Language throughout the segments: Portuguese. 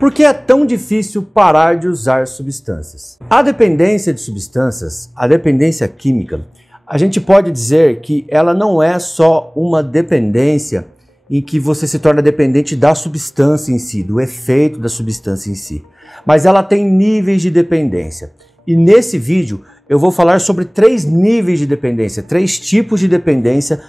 Por que é tão difícil parar de usar substâncias? A dependência de substâncias, a dependência química, a gente pode dizer que ela não é só uma dependência em que você se torna dependente da substância em si, do efeito da substância em si, mas ela tem níveis de dependência. E nesse vídeo eu vou falar sobre três níveis de dependência, três tipos de dependência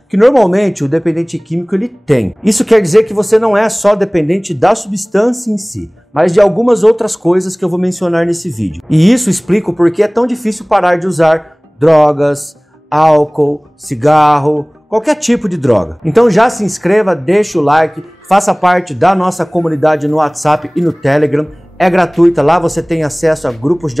que normalmente o dependente químico ele tem. Isso quer dizer que você não é só dependente da substância em si, mas de algumas outras coisas que eu vou mencionar nesse vídeo. E isso explica o porquê é tão difícil parar de usar drogas, álcool, cigarro, qualquer tipo de droga. Então já se inscreva, deixe o like, faça parte da nossa comunidade no WhatsApp e no Telegram é gratuita, lá você tem acesso a grupos de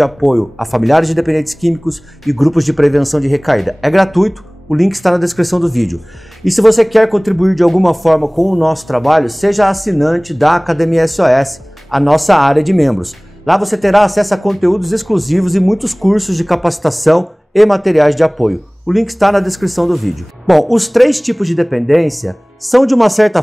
apoio a familiares de dependentes químicos e grupos de prevenção de recaída. É gratuito, o link está na descrição do vídeo. E se você quer contribuir de alguma forma com o nosso trabalho, seja assinante da Academia SOS, a nossa área de membros. Lá você terá acesso a conteúdos exclusivos e muitos cursos de capacitação e materiais de apoio. O link está na descrição do vídeo. Bom, os três tipos de dependência são de uma certa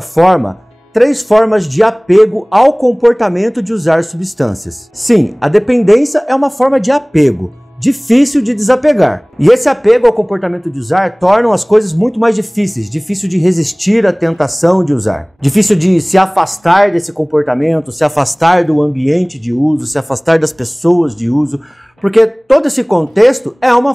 forma três formas de apego ao comportamento de usar substâncias. Sim, a dependência é uma forma de apego, difícil de desapegar. E esse apego ao comportamento de usar torna as coisas muito mais difíceis, difícil de resistir à tentação de usar, difícil de se afastar desse comportamento, se afastar do ambiente de uso, se afastar das pessoas de uso, porque todo esse contexto é uma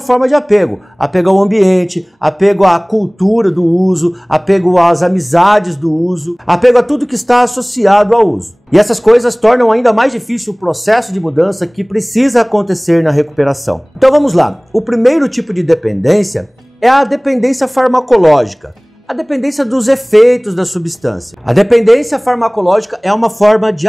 forma de apego. Apego ao ambiente, apego à cultura do uso, apego às amizades do uso, apego a tudo que está associado ao uso. E essas coisas tornam ainda mais difícil o processo de mudança que precisa acontecer na recuperação. Então vamos lá. O primeiro tipo de dependência é a dependência farmacológica a dependência dos efeitos da substância. A dependência farmacológica é uma forma de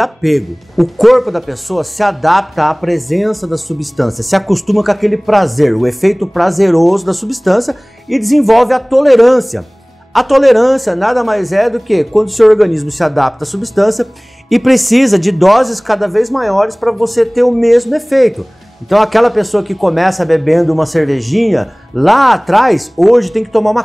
apego. O corpo da pessoa se adapta à presença da substância, se acostuma com aquele prazer, o efeito prazeroso da substância e desenvolve a tolerância. A tolerância nada mais é do que quando seu organismo se adapta à substância e precisa de doses cada vez maiores para você ter o mesmo efeito. Então aquela pessoa que começa bebendo uma cervejinha, lá atrás, hoje tem que tomar uma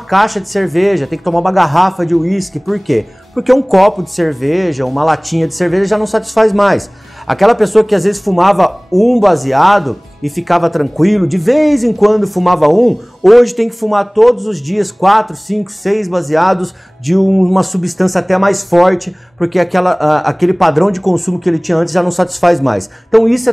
caixa de cerveja, tem que tomar uma garrafa de uísque. Por quê? Porque um copo de cerveja, uma latinha de cerveja já não satisfaz mais. Aquela pessoa que às vezes fumava um baseado e ficava tranquilo, de vez em quando fumava um, hoje tem que fumar todos os dias quatro, cinco, seis baseados de uma substância até mais forte, porque aquela, aquele padrão de consumo que ele tinha antes já não satisfaz mais. Então isso é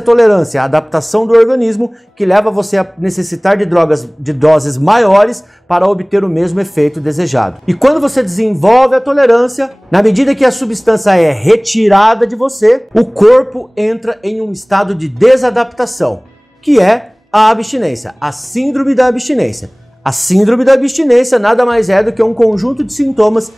tolerância, a adaptação do organismo que leva você a necessitar de drogas de doses maiores para obter o mesmo efeito desejado. E quando você desenvolve a tolerância, na medida que a substância é retirada de você, o corpo entra em um estado de desadaptação que é a abstinência, a síndrome da abstinência. A síndrome da abstinência nada mais é do que um conjunto de sintomas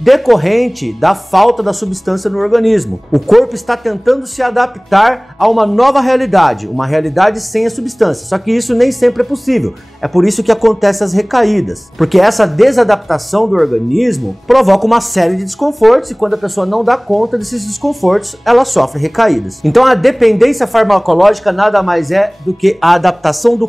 decorrente da falta da substância no organismo. O corpo está tentando se adaptar a uma nova realidade, uma realidade sem a substância. Só que isso nem sempre é possível. É por isso que acontecem as recaídas, porque essa desadaptação do organismo provoca uma série de desconfortos e quando a pessoa não dá conta desses desconfortos, ela sofre recaídas. Então a dependência farmacológica nada mais é do que a adaptação do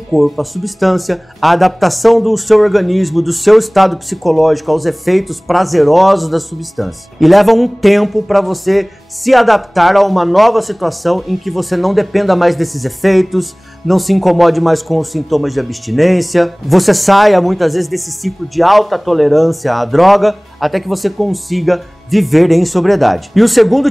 corpo à substância, a adaptação do seu organismo, do seu estado psicológico aos efeitos prazerosos da substância. E leva um tempo para você se adaptar a uma nova situação em que você não dependa mais desses efeitos, não se incomode mais com os sintomas de abstinência, você saia muitas vezes desse ciclo de alta tolerância à droga até que você consiga viver em sobriedade. E o segundo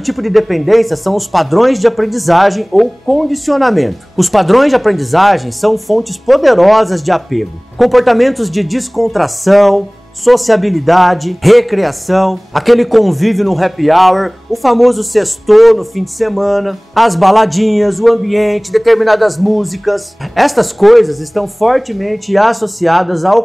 tipo de dependência são os padrões de aprendizagem ou condicionamento. Os padrões de aprendizagem são fontes poderosas de apego. Comportamentos de descontração, sociabilidade, recreação, aquele convívio no happy hour, o famoso sextor no fim de semana, as baladinhas, o ambiente, determinadas músicas. Estas coisas estão fortemente associadas ao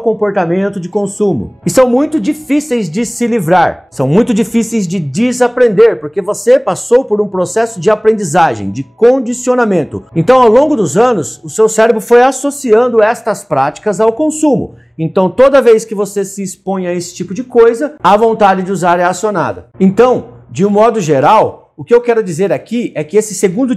comportamento de consumo e são muito difíceis de se livrar, são muito difíceis de desaprender, porque você passou por um processo de aprendizagem, de condicionamento. Então, ao longo dos anos, o seu cérebro foi associando estas práticas ao consumo então, toda vez que você se expõe a esse tipo de coisa, a vontade de usar é acionada. Então, de um modo geral, O que eu quero dizer aqui é que esse segundo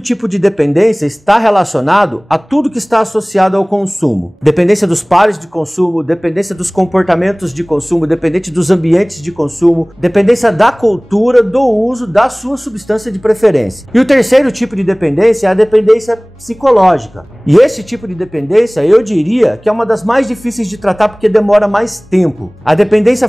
tipo de dependência está relacionado a tudo que está associado ao consumo. Dependência dos pares de consumo, dependência dos comportamentos de consumo, dependente dos ambientes de consumo, dependência da cultura do uso da sua substância de preferência. E o terceiro tipo de dependência é a dependência psicológica. E esse tipo de dependência, eu diria que é uma das mais difíceis de tratar porque demora mais tempo. A dependência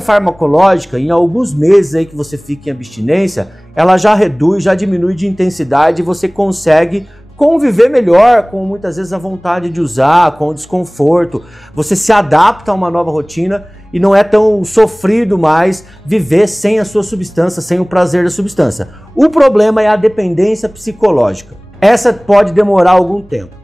farmacológica, em alguns meses aí que você fica em abstinência, ela já reduz, já diminui de intensidade e você consegue conviver melhor com muitas vezes a vontade de usar, com o desconforto. Você se adapta a uma nova rotina e não é tão sofrido mais viver sem a sua substância, sem o prazer da substância. O problema é a dependência psicológica. Essa pode demorar algum tempo,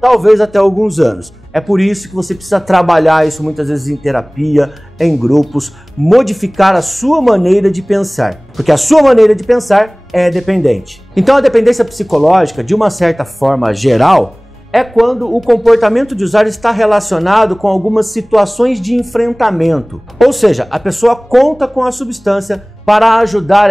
talvez até alguns anos. É por isso que você precisa trabalhar isso muitas vezes em terapia, em grupos, modificar a sua maneira de pensar, porque a sua maneira de pensar é dependente. Então a dependência psicológica, de uma certa forma geral, é quando o comportamento de usar está relacionado com algumas situações de enfrentamento. Ou seja, a pessoa conta com a substância para ajudar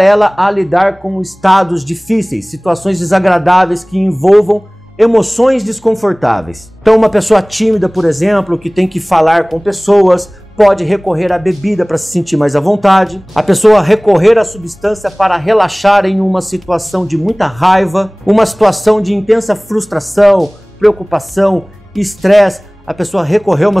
ela a lidar com estados difíceis, situações desagradáveis que envolvam emoções desconfortáveis. Então, uma pessoa tímida, por exemplo, que tem que falar com pessoas, pode recorrer à bebida para se sentir mais à vontade. A pessoa recorrer à substância para relaxar em uma situação de muita raiva, uma situação de intensa frustração, preocupação, estresse, a pessoa recorrer a uma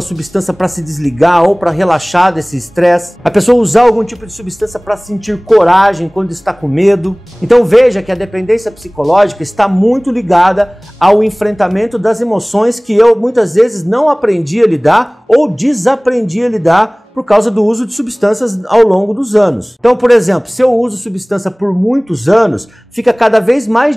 substância para se desligar ou para relaxar desse estresse, a pessoa usar algum tipo de substância para sentir coragem quando está com medo. Então veja que a dependência psicológica está muito ligada ao enfrentamento das emoções que eu muitas vezes não aprendi a lidar ou desaprendi a lidar por causa do uso de substâncias ao longo dos anos. Então, por exemplo, se eu uso substância por muitos anos, fica cada vez mais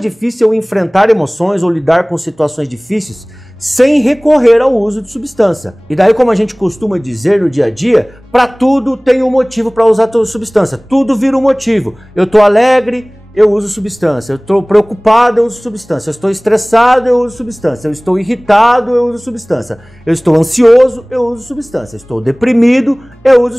difícil eu enfrentar emoções ou lidar com situações difíceis sem recorrer ao uso de substância. E daí, como a gente costuma dizer no dia a dia, para tudo tem um motivo para usar substância. Tudo vira um motivo. Eu estou alegre, eu uso substância. Eu estou preocupado, eu uso substância. Eu estou estressado, eu uso substância. Eu estou irritado, eu uso substância. Eu estou ansioso, eu uso substância. Eu estou deprimido, eu uso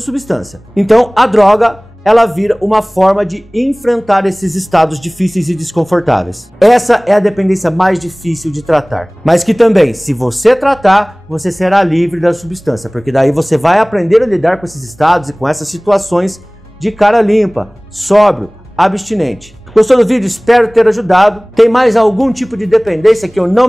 substância. Então, a droga ela vira uma forma de enfrentar esses estados difíceis e desconfortáveis. Essa é a dependência mais difícil de tratar, mas que também, se você tratar, você será livre da substância, porque daí você vai aprender a lidar com esses estados e com essas situações de cara limpa, sóbrio, abstinente. Gostou do vídeo? Espero ter ajudado. Tem mais algum tipo de dependência que eu não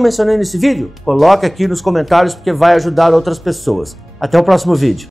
mencionei nesse vídeo? Coloque aqui nos comentários porque vai ajudar outras pessoas. Até o próximo vídeo.